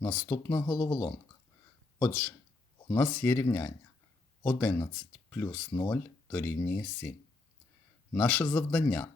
Наступна головоломка. Отже, у нас є рівняння 11 плюс 0 дорівнює 7. Наше завдання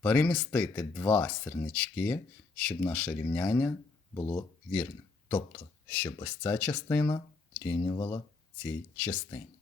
перемістити два сірнички, щоб наше рівняння було вірним. Тобто, щоб ось ця частина дорівнювала цій частині.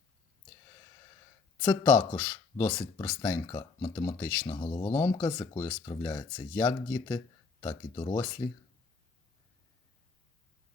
Це також досить простенька математична головоломка, з якою справляються як діти, так і дорослі.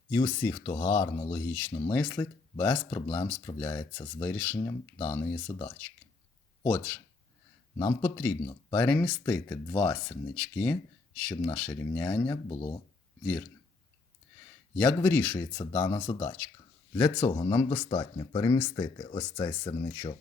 І усі, хто гарно логічно мислить, без проблем справляється з вирішенням даної задачки. Отже, нам потрібно перемістити два сірнички, щоб наше рівняння було вірним. Як вирішується дана задачка? Для цього нам достатньо перемістити ось цей сирничок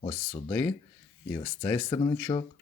ось сюди, і ось цей сирничок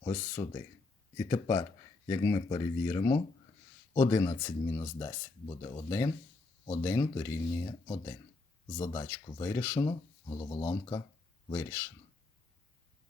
ось сюди. І тепер, як ми перевіримо, 11 мінус 10 буде 1, 1 дорівнює 1. Задачку вирішено, головоломка вирішена.